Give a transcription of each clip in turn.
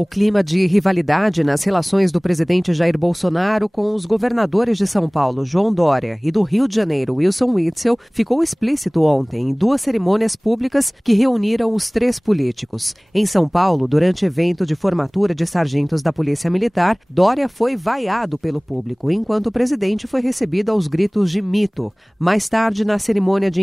O clima de rivalidade nas relações do presidente Jair Bolsonaro com os governadores de São Paulo, João Dória, e do Rio de Janeiro, Wilson Witzel, ficou explícito ontem em duas cerimônias públicas que reuniram os três políticos. Em São Paulo, durante evento de formatura de sargentos da Polícia Militar, Dória foi vaiado pelo público, enquanto o presidente foi recebido aos gritos de mito. Mais tarde, na cerimônia de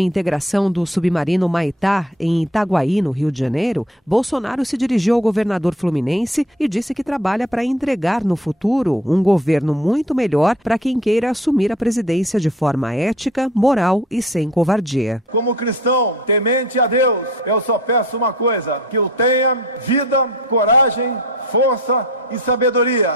integração do submarino Maitá, em Itaguaí, no Rio de Janeiro, Bolsonaro se dirigiu ao governador fluminense e disse que trabalha para entregar no futuro um governo muito melhor para quem queira assumir a presidência de forma ética, moral e sem covardia. Como cristão temente a Deus, eu só peço uma coisa: que eu tenha vida, coragem, força e sabedoria,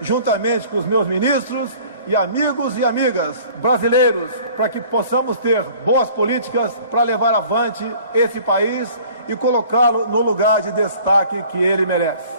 juntamente com os meus ministros e amigos e amigas brasileiros, para que possamos ter boas políticas para levar avante esse país e colocá-lo no lugar de destaque que ele merece.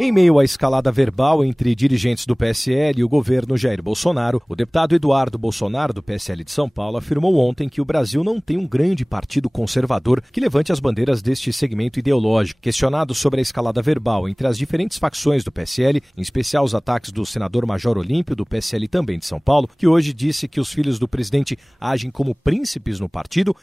Em meio à escalada verbal entre dirigentes do PSL e o governo Jair Bolsonaro, o deputado Eduardo Bolsonaro, do PSL de São Paulo, afirmou ontem que o Brasil não tem um grande partido conservador que levante as bandeiras deste segmento ideológico. Questionado sobre a escalada verbal entre as diferentes facções do PSL, em especial os ataques do senador Major Olímpio, do PSL também de São Paulo, que hoje disse que os filhos do presidente agem como príncipes no partido,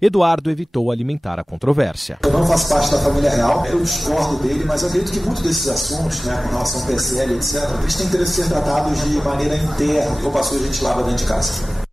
Eduardo evitou alimentar a controvérsia. Eu não faço parte da família real, eu discordo dele, mas eu acredito que muitos desses assuntos, né, com relação ao PSL, etc., eles têm que ser tratados de maneira interna, como passou a gente lava dentro de casa.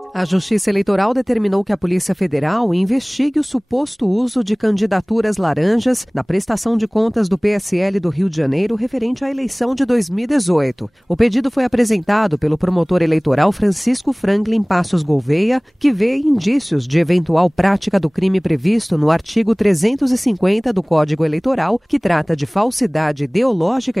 A Justiça Eleitoral determinou que a Polícia Federal investigue o suposto uso de candidaturas laranjas na prestação de contas do PSL do Rio de Janeiro referente à eleição de 2018. O pedido foi apresentado pelo promotor eleitoral Francisco Franklin Passos Gouveia, que vê indícios de eventual prática do crime previsto no artigo 350 do Código Eleitoral, que trata de falsidade ideológica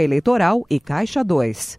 eleitoral e Caixa 2.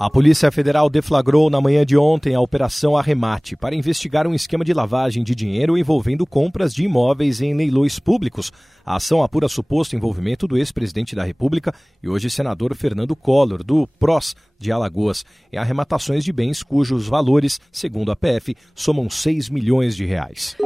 A Polícia Federal deflagrou na manhã de ontem a Operação Arremate para investigar um esquema de lavagem de dinheiro envolvendo compras de imóveis em leilões públicos. A ação apura suposto envolvimento do ex-presidente da República e hoje senador Fernando Collor, do PROS de Alagoas, em arrematações de bens cujos valores, segundo a PF, somam 6 milhões de reais.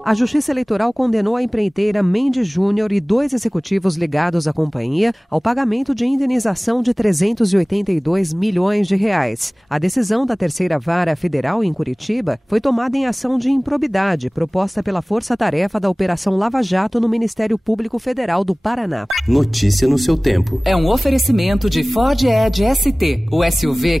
A Justiça Eleitoral condenou a empreiteira Mendes Júnior e dois executivos ligados à companhia ao pagamento de indenização de 382 milhões de reais. A decisão da terceira vara federal em Curitiba foi tomada em ação de improbidade proposta pela Força Tarefa da Operação Lava Jato no Ministério Público Federal do Paraná. Notícia no seu tempo. É um oferecimento de Ford Edge ST, o SUV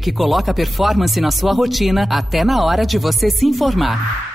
que coloca performance na sua rotina até na hora de você se informar.